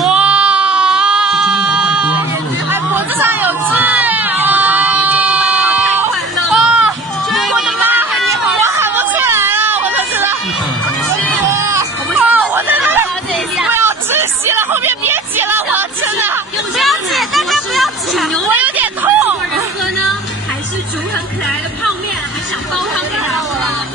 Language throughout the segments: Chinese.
哇，脖子上有痣。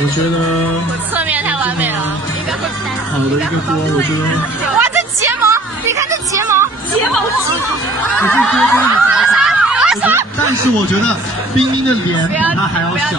我觉得侧面太完美了，应该会好的一个锅，我觉得哇，这睫毛，你看这睫毛，睫毛精。我这锅真的很小巧。我觉得，但是我觉得冰冰的脸比她还要小。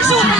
是我的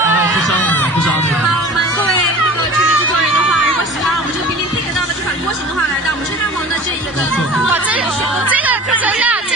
啊，不伤你了，不伤你了。好，我们各位那个全民制作人的话，如果喜欢我们这个冰冰 pick 到的这款锅型的话，来到我们吹蛋黄的这一个哇，这这个等一下，这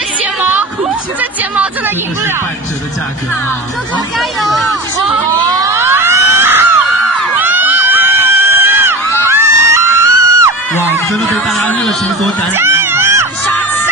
睫毛，这的赢不了。半折的价格啊！哥哥加油！哇，真的被大家热情所感染。杀气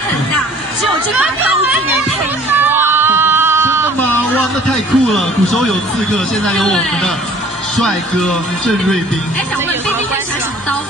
很大，只有这把刀子能配你。真的吗？哇，那太酷了！古时候有刺客，现在有我们的帅哥郑瑞斌。哎，想问冰冰最喜欢什么刀？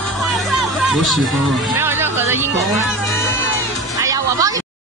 我喜欢啊。没有任何的因果关系。